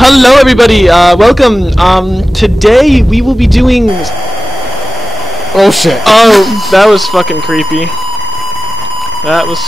Hello, everybody. Uh, welcome. Um, today we will be doing. Oh shit. Oh, that was fucking creepy. That was.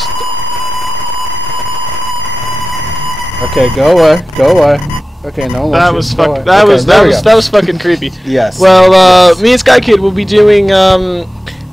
Okay, go away. Go away. Okay, no one. That was. Fuck. away. That Okay, was that was go. that was fucking creepy. Yes. Well, uh, me and Skykid will be doing um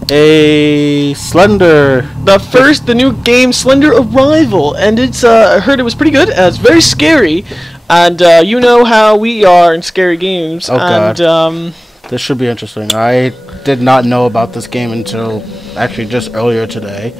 a slender. the first the new game Slender Arrival, and it's uh I heard it was pretty good. Uh, it's very scary, and uh, you know how we are in scary games. Oh, and God. um This should be interesting. I did not know about this game until actually just earlier today.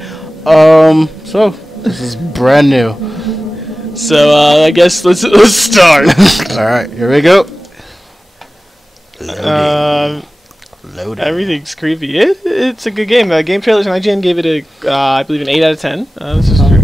Um. So this is brand new. so uh, I guess let's let's start. All right, here we go. um. Loading. Everything's creepy. It, it's a good game. Uh, GameTrailers and IGN gave it a, uh, I believe, an 8 out of 10. Uh, this is true.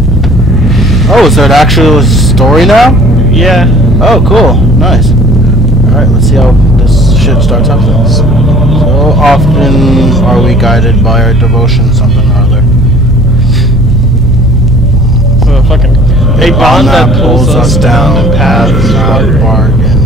Oh, is there an actual story now? Yeah. Oh, cool. Nice. All right, let's see how this shit starts up then. So often are we guided by our devotion, something or other. So fucking a bond that pulls us down and paths not bargain.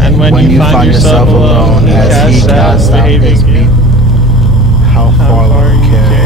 And when, When you, find, yourself alone, as he casts out his you. how How far far you you carry.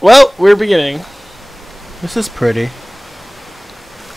Well, we're beginning. This is pretty.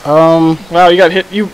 Um. Wow, you got hit. You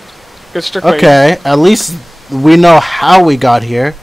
got struck Okay, at least we know how we got here.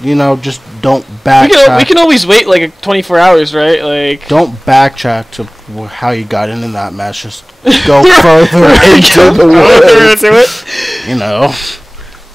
You know, just don't We backtrack. can, we can always wait like 24 hours, right? Like. Don't backtrack to how you got into that mess. Just go further into the Further woods. into it. You know.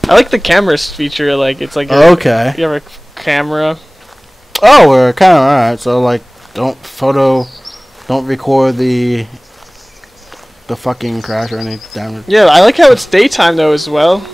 I like the cameras feature. Like it's like. a- Okay. You have a camera. Oh, we're kind of alright. So like, don't photo, don't record the the fucking crash or any damage. Yeah, I like how it's daytime though as well.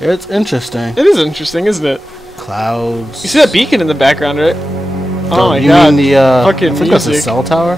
It's interesting. It is interesting, isn't it? Clouds. You see that beacon in the background, right? Oh my you god. mean the uh, Fucking I think that's a cell tower.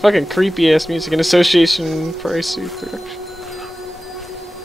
Fucking creepy ass music. An association price production.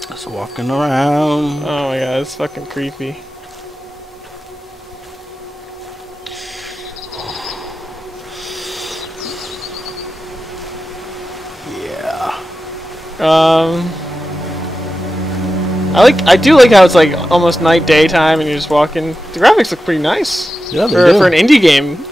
Just walking around. Oh my god, it's fucking creepy. Um I like I do like how it's like almost night daytime and you're just walking. The graphics look pretty nice. Yeah, they for, do. for an indie game.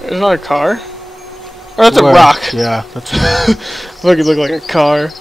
There's another car. Oh, that's Where- a rock. Yeah, that's Fucking look like a car.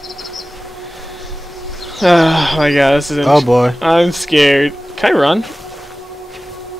Oh my god, this is. oh boy. I'm scared. Can I run?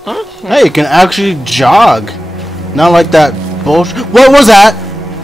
Huh? Hey, you can actually jog. Not like that bullshit. What was that?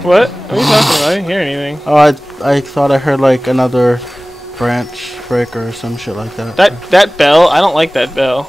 What? What are you talking about? I didn't hear anything. Oh, I I thought I heard like another branch breaker or some shit like that. That that bell. I don't like that bell.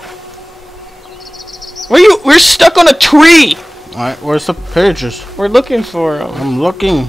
Where you? We're stuck on a tree. All right, where's the pages? We're looking for them. I'm looking.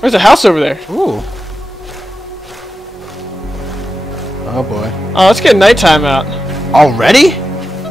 There's a house over there. Ooh. Oh boy. Oh, let's get nighttime out. Already?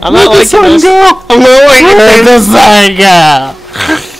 I'm not liking this. go? I'm Where'd this. the sun go?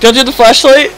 Don't you have the flashlight?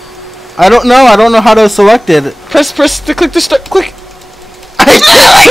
I don't know. I don't know how to select it. Press press to click the start. Click. Oh I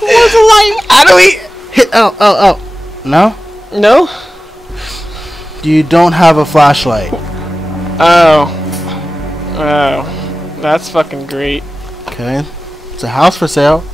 What's the light? How do we? hit. Oh, oh, oh. No. No. You don't have a flashlight. Oh. Oh. That's fucking great. Okay. It's a house for sale.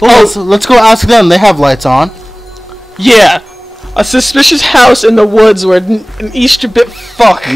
Well, oh. let's, let's go ask them. They have lights on. Yeah. A suspicious house in the woods where an, an Easter bit fuck.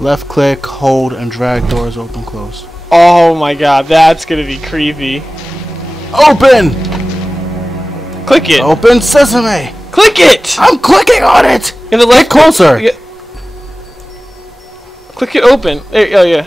Left click, hold, and drag doors open, close. Oh my god, that's gonna be creepy. Open! Click it. Open sesame! Click it. I'm clicking on it! Get the left closer. Yeah. Click it open. There, oh yeah.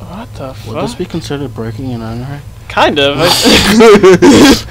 What the fuck? Would this be considered breaking and entering? Kind of. I,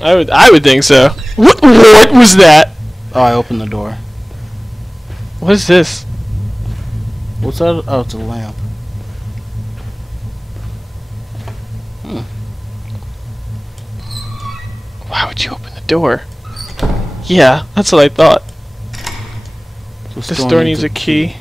I would. I would think so. What? What was that? Oh, I opened the door. What is this? What's that? Oh, it's a lamp. Hmm. Why would you open the door? Yeah, that's what I thought. So This door needs a key.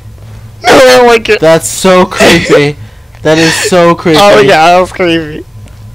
No, I don't like it. That's so creepy. That is so oh, creepy. Oh yeah, that was creepy.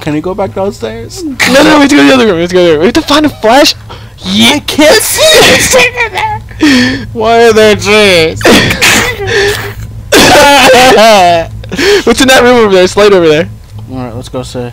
Can we go back downstairs? No, no, we have to go to the other room. We have to go to the other room. We have to find a flash. Yeah. I can't see it. Why are there trees? What's in that room over there? It's light over there. All right, let's go say.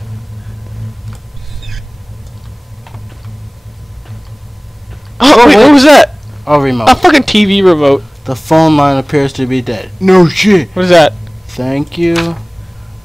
Oh, wait, what was that? Oh, remote. A fucking TV remote. The phone line appears to be dead. No shit. What is that? Thank you.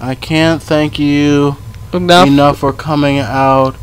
I can't thank you Enough. enough for coming out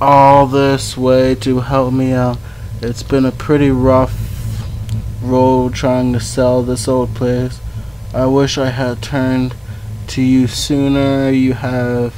all this way to help me out. It's been a pretty rough road trying to sell this old place. I wish I had turned to you sooner. You have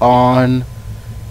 on.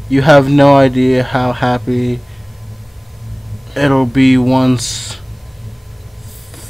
You have no idea how happy it'll be once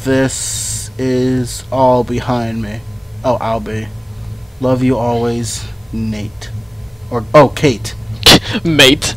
this is all behind me. Oh, I'll be. Love you always, Nate. Or oh, Kate. Mate.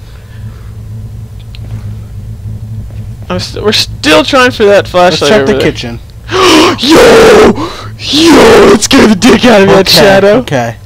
I'm st- we're still trying for that Let's flashlight. check the there. kitchen. yo! Yo! let's get the dick out of me, that shadow. Okay.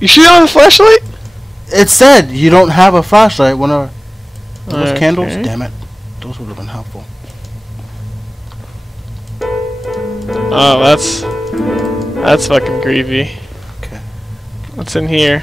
You sure you don't have a flashlight? It said you don't have a flashlight. Whenever those Okay. candles, damn it, those would have been helpful. Oh, that's that's fucking creepy. Okay. What's in here?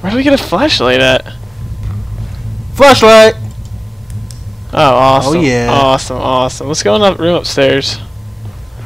Where do we get a flashlight at? Flashlight. Oh, awesome. Oh, yeah. Awesome, awesome. Let's go in that room upstairs.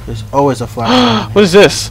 There's always a flashlight. what is this?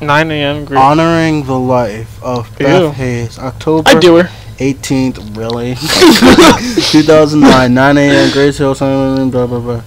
9 a.m. group. Honoring the life of Beth Hayes, October I do her. 18th, really? 2009, 9 a.m. Grace Hill, blah blah blah.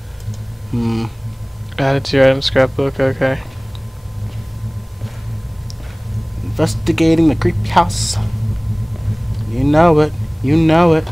Hmm. Added to your item scrapbook. Okay. Investigating the creepy house. You know it. You know it.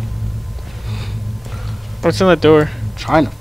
What's in that door? Trying to.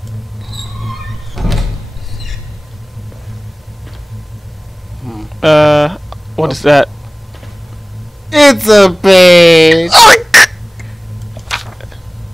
Uh, what is that? It's a page. Oh,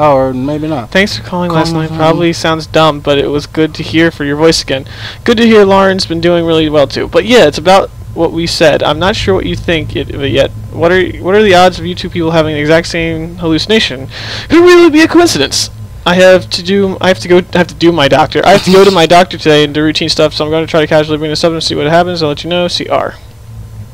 Oh, or maybe not. Thanks for calling last night. Probably sounds dumb, but it was good to hear for your voice again. Good to hear Lauren's been doing really well too. But yeah, it's about what we said. I'm not sure what you think it, of it yet. What are what are the odds of you two people having the exact same hallucination? Could it really be a coincidence? I have to do. I have to go. I have to do my doctor. I have to go to my doctor today and do routine stuff. So I'm going to try to casually bring this up and see what happens. I'll let you know. CR.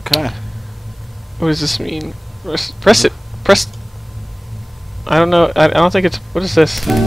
Okay. What does this mean? Press, press it. Press. I don't know. I, I don't think it's. What is this? Turn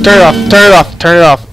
it off. Turn it off. Turn it off.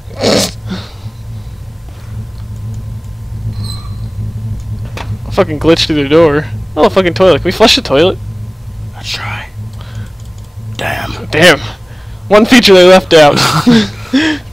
I fucking glitched through the door. Oh, a fucking toilet. Can we flush the toilet? Let's try. Damn. Damn. One feature they left out.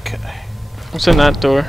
Okay. What's in that door?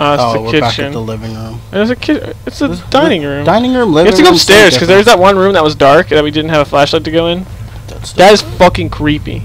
Ah, it's oh, the we're back at the living room. There's a ki- It's a dining room. Dining room, living You living have to go upstairs because there's that one room that was dark that we didn't have a flashlight to go in. That's That is fucking creepy.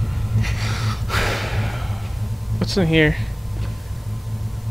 What's in here?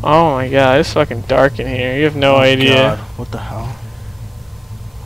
Oh my god, it's fucking dark in here. You have no Oh idea. God, What the hell?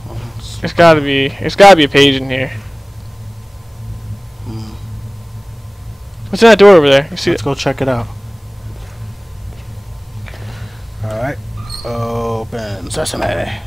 Oh, it's- There's gotta be It's gotta be a page in here. hmm. What's in that door over there? You see Let's go check it out. Alright. Open sesame.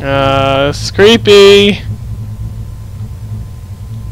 Uh it's creepy.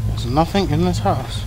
There's nothing in this house.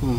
Hmm.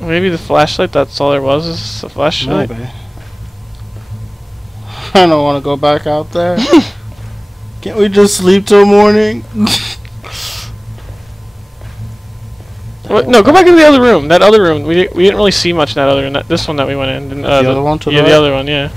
Maybe the flashlight, that's all there was, is a flashlight. Maybe. I don't want to go back out there. Can't we just sleep till morning? What? No, go back into the other room. That other room. We, we didn't really see much in that other room. That, this one that we went in. didn't- Uh, The other one to Yeah, the right? other one, yeah.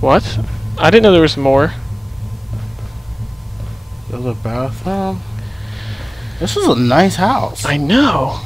What? I didn't know there was more. There's a bathroom. This is a nice house. I know.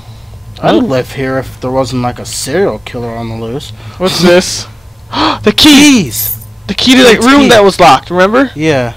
I'd live here if there wasn't like a serial killer on the loose. What's this? the key! Keys. The key to that room key. that was locked, remember? Yeah,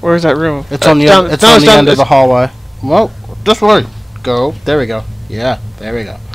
Where's that room? it's Uh, on the down- end, it's no, on the down- end of the hallway. Well, this way. Go. There we go. Yeah, there we go.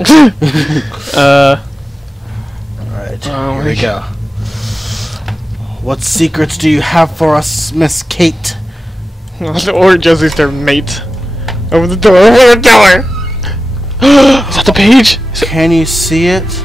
uh, Alright, Oh here we go. What secrets do you have for us, Miss Kate? or Josie's their mate. Open the door, open the door! Is that the page? Can you see it?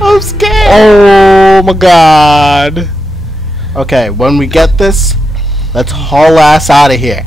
I'm scared. oh my god. Okay, when we get this, let's haul ass out of here.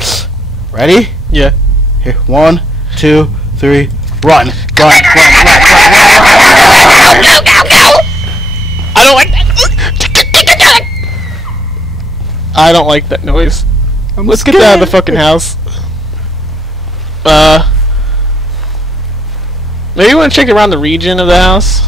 Ready? Yeah. Here, one, two, three, run, run, run, run, I don't like that. I don't like that noise. run. Let's get out of the fucking house. Uh. Maybe you want to check around the region of the house?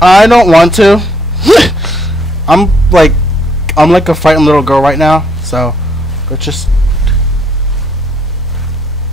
I don't want to. I'm like, I'm like a frightened little girl right now. So, let's just.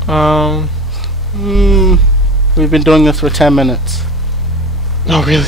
Um. Mm, we've been doing this for ten minutes. Oh, really?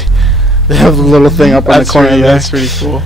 They have a little thing up in the corner pretty, there. that's pretty cool.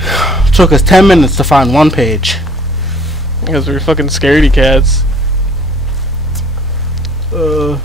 took us ten minutes to find one page. Because we're fucking scaredy cats. Uh,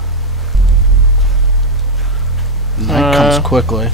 night Uh. comes quickly,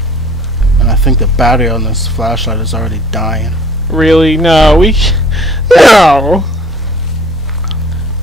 and I think the battery on this flashlight is already dying. Really? No, we. No!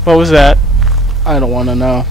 What was that? I don't want to know.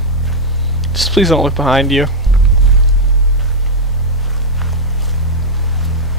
Just please don't look behind you.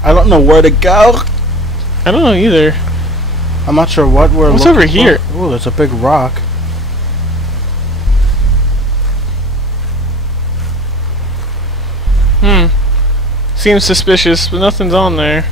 I don't know where to go. I don't know either. I'm not sure what we're. What's over here? Oh, Ooh, there's a big rock. Hmm. Seems suspicious, but nothing's on there.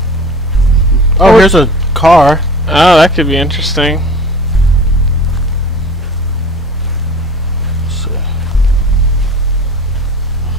Oh, Oh, here's a car. Oh, that could be interesting.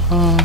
Uh,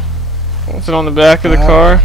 What's it on the back of the Uh, car?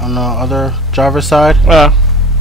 on the other driver's side. Oh.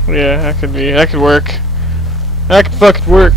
Yeah, that could be. That could work. That could fucking work.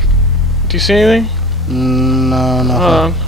Do you see anything? No, Hold nothing.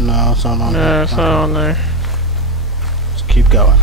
on. No, it's not on. No, there. it's not on there. Let's keep going.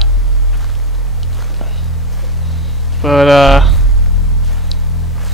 But, uh.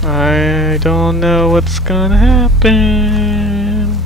I don't know what's gonna happen.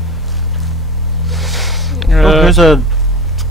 oh, Uh, here's a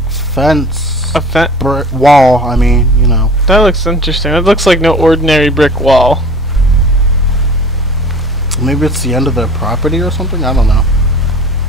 fence. a fa- Brick wall. I mean, you know. that looks interesting. That looks like no ordinary brick wall. Maybe it's the end of their property or something. I don't know.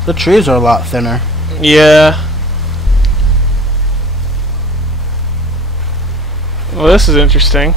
The trees are a lot thinner. Yeah. Well, this is interesting.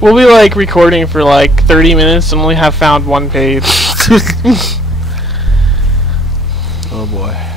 We'll be like recording for like 30 minutes and only have found one page. Oh boy.